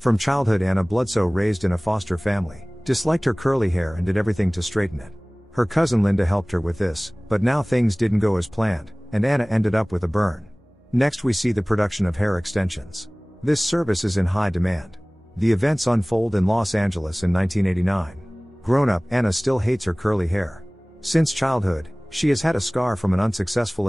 From childhood, Anna Bludso, raised in a foster family, disliked her curly hair and did everything to straighten it. Her cousin Linda helped her with this, but now things didn't go as planned, and Anna ended up with a burn. Next, we see the production of hair extensions. This service is in high demand. The events unfold in Los Angeles in 1989. Grown up, Anna still hates her curly hair. Since childhood, she has had a scar from an unsuccessful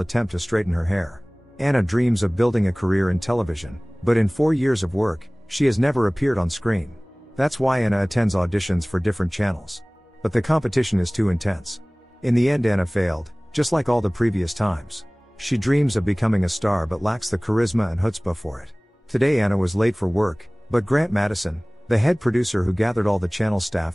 attempt to straighten her hair. Anna dreams of building a career in television, but in four years of work, she has never appeared on screen. That's why Anna attends auditions for different channels. But the competition is too intense. In the end, Anna failed, just like all the previous times. She dreams of becoming a star but lacks the charisma and chutzpah for it. Today, Anna was late for work, but Grant Madison, the head producer who gathered all the channel staff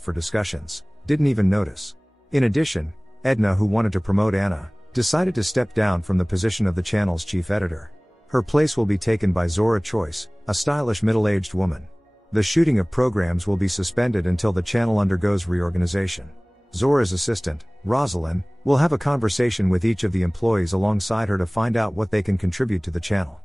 for discussions, didn't even notice. In addition, Edna, who wanted to promote Anna, decided to step down from the position of the channel's chief editor. Her place will be taken by Zora Choice, a stylish middle aged woman. The shooting of programs will be suspended until the channel undergoes reorganization. Zora's assistant, Rosalind, will have a conversation with each of the employees alongside her to find out what they can contribute to the channel.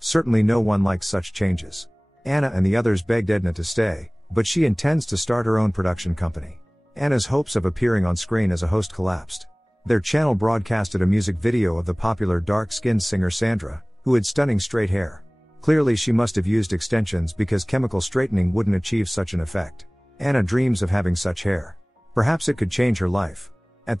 Certainly no one likes such changes. Anna and the others begged Edna to stay, but she intends to start her own production company. Anna's hopes of appearing on screen as a host collapsed. Their channel broadcasted a music video of the popular dark skinned singer Sandra, who had stunning straight hair. Clearly, she must have used extensions because chemical straightening wouldn't achieve such an effect. Anna dreams of having such hair. Perhaps it could change her life. At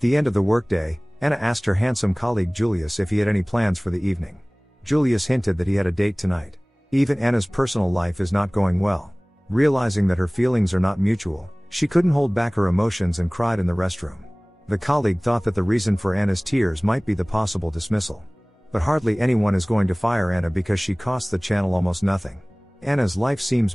the end of the workday, Anna asked her handsome colleague Julius if he had any plans for the evening. Julius hinted that he had a date tonight. Even Anna's personal life is not going well. Realizing that her feelings are not mutual, she couldn't hold back her emotions and cried in the restroom. The colleague thought that the reason for Anna's tears might be the possible dismissal. But hardly anyone is going to fire Anna because she costs the channel almost nothing. Anna's life seems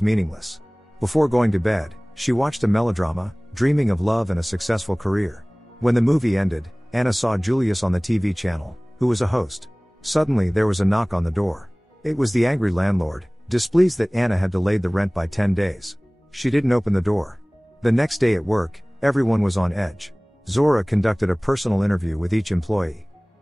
meaningless. Before going to bed, she watched a melodrama, dreaming of love and a successful career. When the movie ended, Anna saw Julius on the TV channel, who was a host. Suddenly there was a knock on the door. It was the angry landlord, displeased that Anna had delayed the rent by 10 days. She didn't open the door. The next day at work, everyone was on edge. Zora conducted a personal interview with each employee.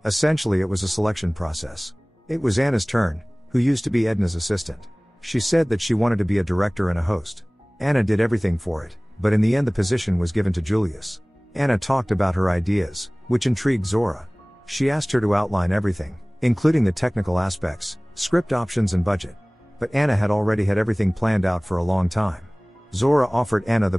Essentially, it was a selection process. It was Anna's turn, who used to be Edna's assistant. She said that she wanted to be a director and a host. Anna did everything for it, but in the end, the position was given to Julius. Anna talked about her ideas, which intrigued Zora. She asked her to outline everything, including the technical aspects, script options, and budget. But Anna had already had everything planned out for a long time. Zora offered Anna the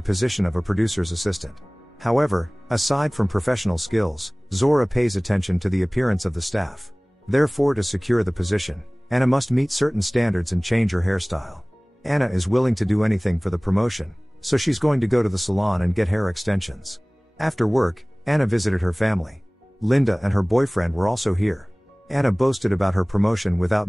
position of a producer's assistant. However, aside from professional skills, Zora pays attention to the appearance of the staff. Therefore, to secure the position, Anna must meet certain standards and change her hairstyle. Anna is willing to do anything for the promotion, so she's going to go to the salon and get hair extensions. After work, Anna visited her family. Linda and her boyfriend were also here. Anna boasted about her promotion without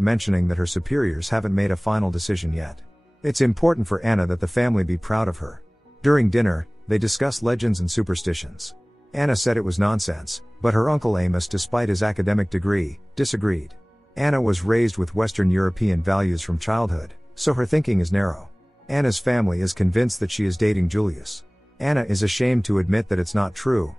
mentioning that her superiors haven't made a final decision yet. It's important for Anna that the family be proud of her. During dinner, they discussed legends and superstitions. Anna said it was nonsense, but her uncle Amos, despite his academic degree, disagreed. Anna was raised with Western European values from childhood, so her thinking is narrow. Anna's family is convinced that she is dating Julius. Anna is ashamed to admit that it's not true,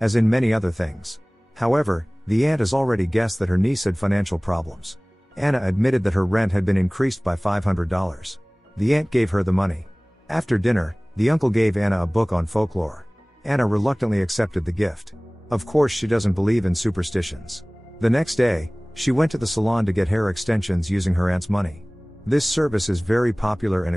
as in many other things. However, the aunt has already guessed that her niece had financial problems. Anna admitted that her rent had been increased by $500. The aunt gave her the money. After dinner, the uncle gave Anna a book on folklore. Anna reluctantly accepted the gift. Of course, she doesn't believe in superstitions. The next day, she went to the salon to get hair extensions using her aunt's money. This service is very popular and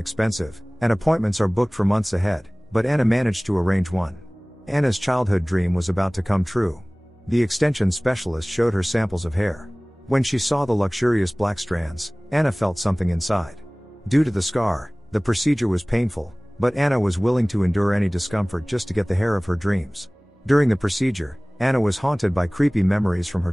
expensive, and appointments are booked for months ahead, but Anna managed to arrange one. Anna's childhood dream was about to come true. The extension specialist showed her samples of hair. When she saw the luxurious black strands, Anna felt something inside. Due to the scar, the procedure was painful, but Anna was willing to endure any discomfort just to get the hair of her dreams. During the procedure, Anna was haunted by creepy memories from her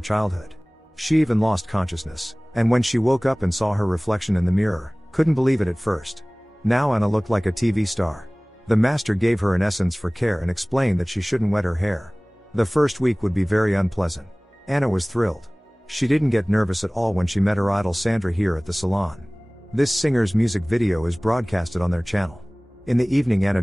childhood. She even lost consciousness, and when she woke up and saw her reflection in the mirror, couldn't believe it at first. Now Anna looked like a TV star. The master gave her an essence for care and explained that she shouldn't wet her hair. The first week would be very unpleasant. Anna was thrilled. She didn't get nervous at all when she met her idol Sandra here at the salon. This singer's music video is broadcasted on their channel. In the evening, Anna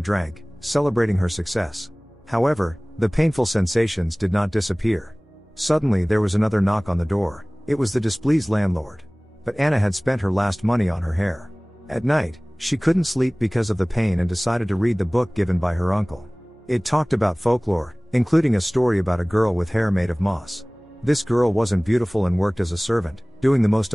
drank, celebrating her success. However, the painful sensations did not disappear. Suddenly, there was another knock on the door. It was the displeased landlord. But Anna had spent her last money on her hair. At night, She couldn't sleep because of the pain and decided to read the book given by her uncle. It talked about folklore, including a story about a girl with hair made of moss. This girl wasn't beautiful and worked as a servant, doing the most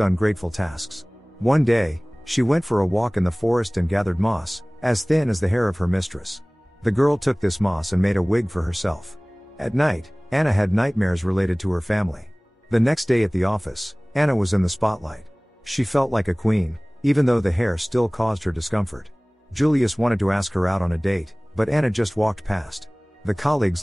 ungrateful tasks. One day, she went for a walk in the forest and gathered moss, as thin as the hair of her mistress. The girl took this moss and made a wig for herself. At night, Anna had nightmares related to her family. The next day at the office, Anna was in the spotlight. She felt like a queen, even though the hair still caused her discomfort. Julius wanted to ask her out on a date, but Anna just walked past. The colleagues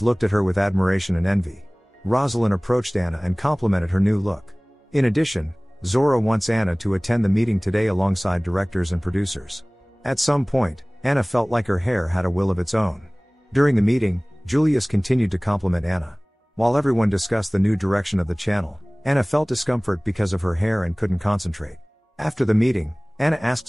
looked at her with admiration and envy. Rosalind approached Anna and complimented her new look. In addition, Zora wants Anna to attend the meeting today alongside directors and producers. At some point, Anna felt like her hair had a will of its own. During the meeting, Julius continued to compliment Anna. While everyone discussed the new direction of the channel, Anna felt discomfort because of her hair and couldn't concentrate. After the meeting, Anna asked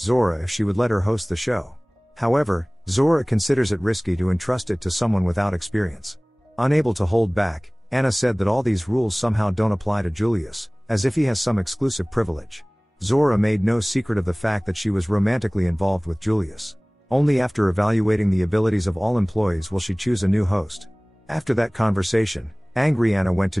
Zora if she would let her host the show. However, Zora considers it risky to entrust it to someone without experience. Unable to hold back, Anna said that all these rules somehow don't apply to Julius, as if he has some exclusive privilege. Zora made no secret of the fact that she was romantically involved with Julius. Only after evaluating the abilities of all employees will she choose a new host. After that conversation, Angry Anna went to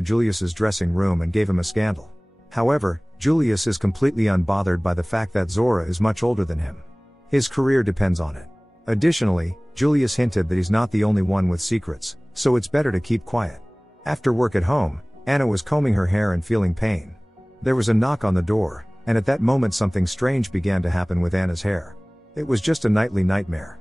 Julius's dressing room and gave him a scandal. However, Julius is completely unbothered by the fact that Zora is much older than him. His career depends on it. Additionally, Julius hinted that he's not the only one with secrets, so it's better to keep quiet. After work at home, Anna was combing her hair and feeling pain. There was a knock on the door, and at that moment something strange began to happen with Anna's hair. It was just a nightly nightmare.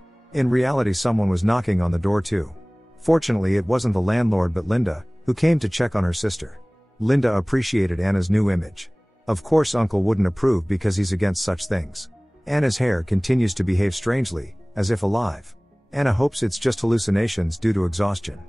In reality, someone was knocking on the door too. Fortunately, it wasn't the landlord but Linda, who came to check on her sister. Linda appreciated Anna's new image. Of course, Uncle wouldn't approve because he's against such things. Anna's hair continues to behave strangely, as if alive. Anna hopes it's just hallucinations due to exhaustion.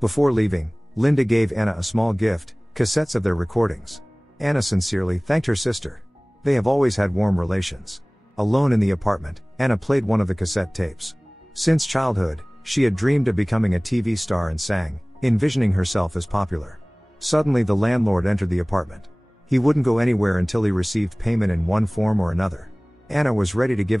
Before leaving, Linda gave Anna a small gift cassettes of their recordings. Anna sincerely thanked her sister. They have always had warm relations. Alone in the apartment, Anna played one of the cassette tapes. Since childhood, she had dreamed of becoming a TV star and sang, envisioning herself as popular. Suddenly, the landlord entered the apartment. He wouldn't go anywhere until he received payment in one form or another. Anna was ready to give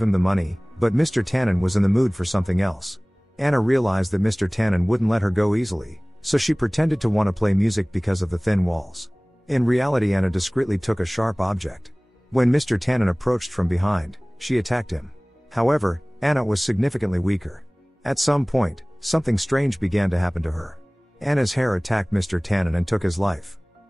him the money, but Mr. Tannen was in the mood for something else. Anna realized that Mr. Tannen wouldn't let her go easily, so she pretended to want to play music because of the thin walls. In reality, Anna discreetly took a sharp object. When Mr. Tannen approached from behind, she attacked him. However, Anna was significantly weaker. At some point, something strange began to happen to her. Anna's hair attacked Mr. Tannen and took his life.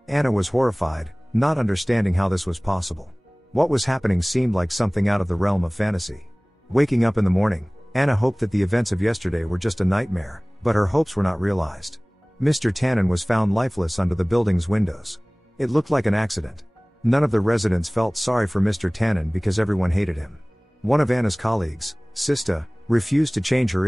Anna was horrified, not understanding how this was possible. What was happening seemed like something out of the realm of fantasy. Waking up in the morning, Anna hoped that the events of yesterday were just a nightmare, but her hopes were not realized. Mr. Tannen was found lifeless under the building's windows. It looked like an accident. None of the residents felt sorry for Mr. Tannen because everyone hated him. One of Anna's colleagues, Sista, refused to change her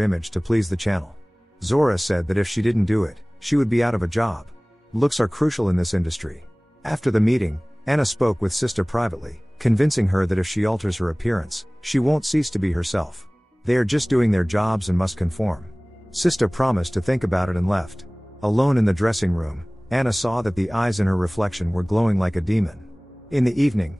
image to please the channel. Zora said that if she didn't do it, she would be out of a job. Looks are crucial in this industry. After the meeting, Anna spoke with Sista privately, convincing her that if she alters her appearance, she won't cease to be herself. They are just doing their jobs and must conform. Sista promised to think about it and left. Alone in the dressing room, Anna saw that the eyes in her reflection were glowing like a demon. In the evening,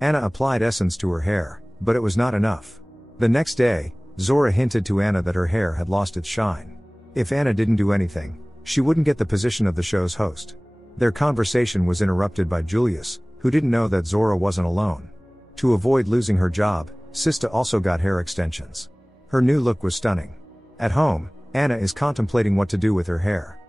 Anna applied essence to her hair, but it was not enough. The next day, Zora hinted to Anna that her hair had lost its shine. If Anna didn't do anything, she wouldn't get the position of the show's host. Their conversation was interrupted by Julius, who didn't know that Zora wasn't alone. To avoid losing her job, Sista also got hair extensions. Her new look was stunning. At home, Anna is contemplating what to do with her hair.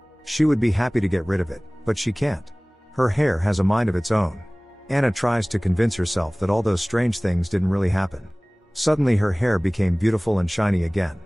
She would be happy to get rid of it, but she can't. Her hair has a mind of its own. Anna tries to convince herself that all those strange things didn't really happen. Suddenly her hair became beautiful and shiny again.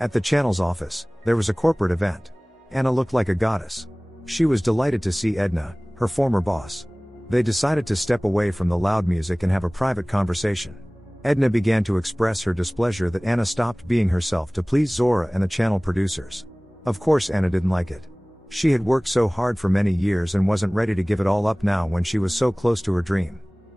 At the channel's office, there was a corporate event. Anna looked like a goddess. She was delighted to see Edna, her former boss. They decided to step away from the loud music and have a private conversation. Edna began to express her displeasure that Anna stopped being herself to please Zora and the channel producers. Of course, Anna didn't like it. She had worked so hard for many years and wasn't ready to give it all up now when she was so close to her dream.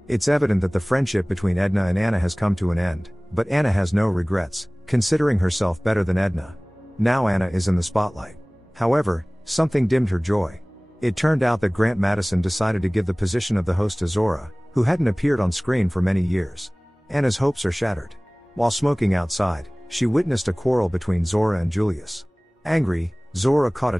It's evident that the friendship between Edna and Anna has come to an end, but Anna has no regrets, considering herself better than Edna. Now Anna is in the spotlight. However, something dimmed her joy. It turned out that Grant Madison decided to give the position of the host to Zora, who hadn't appeared on screen for many years. Anna's hopes are shattered. While smoking outside, she witnessed a quarrel between Zora and Julius. Angry, Zora caught a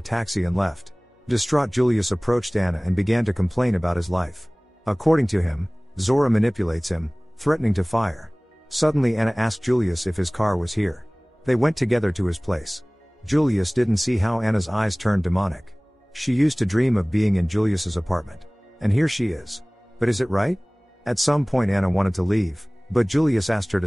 taxi and left. Distraught Julius approached Anna and began to complain about his life. According to him, Zora manipulates him, threatening to fire. Suddenly Anna asked Julius if his car was here. They went together to his place. Julius didn't see how Anna's eyes turned demonic. She used to dream of being in Julius's apartment. And here she is. But is it right? At some point Anna wanted to leave, but Julius asked her to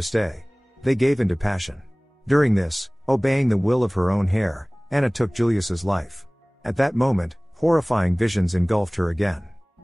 stay. They gave into passion. During this, obeying the will of her own hair, Anna took Julius's life. At that moment, horrifying visions engulfed her again.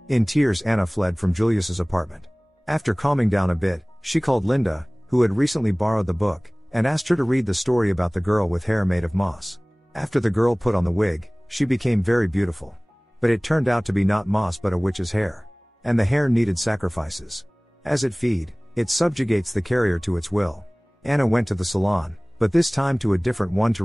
In tears Anna fled from Julius's apartment. After calming down a bit, she called Linda, who had recently borrowed the book, and asked her to read the story about the girl with hair made of moss. After the girl put on the wig, she became very beautiful. But it turned out to be not moss but a witch's hair. And the hair needed sacrifices. As it feed, it subjugates the carrier to its will. Anna went to the salon, but this time to a different one to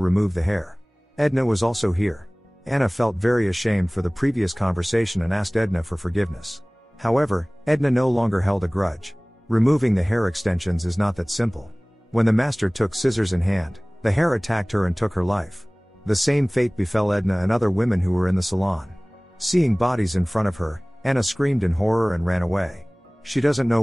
remove the hair. Edna was also here. Anna felt very ashamed for the previous conversation and asked Edna for forgiveness. However, Edna no longer held a grudge. Removing the hair extensions is not that simple. When the master took scissors in hand, the hair attacked her and took her life. The same fate befell Edna and other women who were in the salon. Seeing bodies in front of her, Anna screamed in horror and ran away. She doesn't know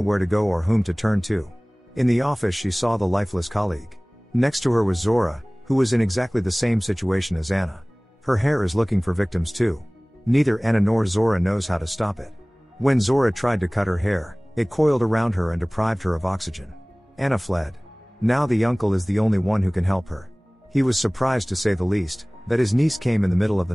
where to go or whom to turn to. In the office, she saw the lifeless colleague. Next to her was Zora, who was in exactly the same situation as Anna. Her hair is looking for victims too. Neither Anna nor Zora knows how to stop it. When Zora tried to cut her hair, it coiled around her and deprived her of oxygen. Anna fled. Now the uncle is the only one who can help her. He was surprised to say the least, that his niece came in the middle of the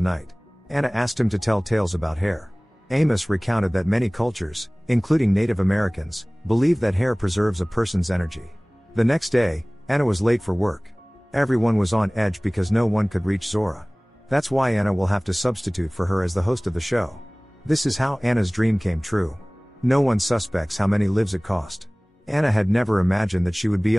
night. Anna asked him to tell tales about hair. Amos recounted that many cultures, including Native Americans, believe that hair preserves a person's energy. The next day, Anna was late for work. Everyone was on edge because no one could reach Zora. That's why Anna will have to substitute for her as the host of the show. This is how Anna's dream came true. No one suspects how many lives it cost. Anna had never imagined that she would be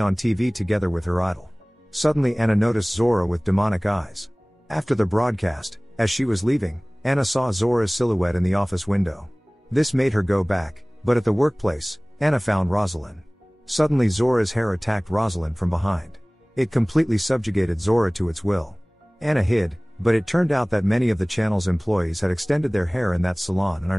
on TV together with her idol. Suddenly Anna noticed Zora with demonic eyes. After the broadcast, as she was leaving, Anna saw Zora's silhouette in the office window. This made her go back, but at the workplace, Anna found Rosalind. Suddenly Zora's hair attacked Rosalind from behind. It completely subjugated Zora to its will. Anna hid, but it turned out that many of the channel's employees had extended their hair in that salon and are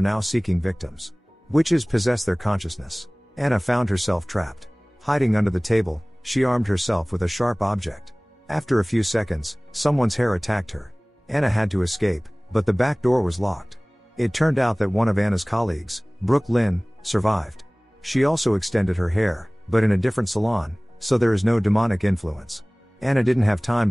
now seeking victims. Witches possess their consciousness. Anna found herself trapped. Hiding under the table, she armed herself with a sharp object. After a few seconds, someone's hair attacked her. Anna had to escape, but the back door was locked. It turned out that one of Anna's colleagues, Brooke Lynn, survived. She also extended her hair, but in a different salon, so there is no demonic influence. Anna didn't have time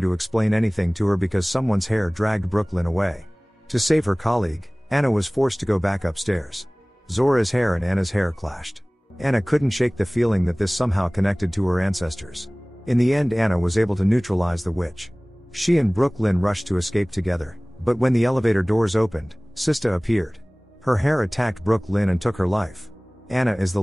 to explain anything to her because someone's hair dragged Brooklyn away. To save her colleague, Anna was forced to go back upstairs. Zora's hair and Anna's hair clashed. Anna couldn't shake the feeling that this somehow connected to her ancestors. In the end, Anna was able to neutralize the witch. She and Brooklyn rushed to escape together, but when the elevator doors opened, Sista appeared. Her hair attacked Brooklyn and took her life. Anna is the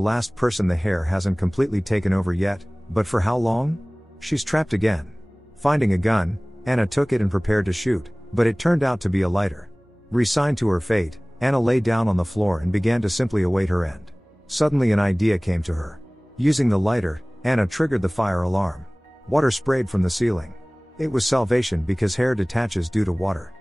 last person the hair hasn't completely taken over yet, but for how long? She's trapped again. Finding a gun, Anna took it and prepared to shoot, but it turned out to be a lighter. Resigned to her fate, Anna lay down on the floor and began to simply await her end. Suddenly an idea came to her. Using the lighter, Anna triggered the fire alarm. Water sprayed from the ceiling. It was salvation because hair detaches due to water.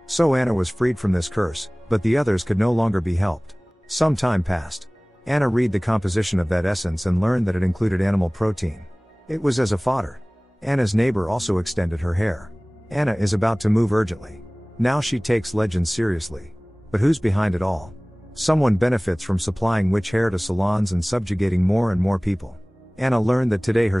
So Anna was freed from this curse, but the others could no longer be helped. Some time passed. Anna read the composition of that essence and learned that it included animal protein. It was as a fodder. Anna's neighbor also extended her hair. Anna is about to move urgently. Now she takes legends seriously. But who's behind it all? Someone benefits from supplying witch hair to salons and subjugating more and more people. Anna learned that today her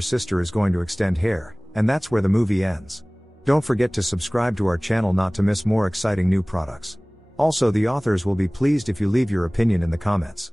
sister is going to extend hair, and that's where the movie ends. Don't forget to subscribe to our channel not to miss more exciting new products. Also, the authors will be pleased if you leave your opinion in the comments.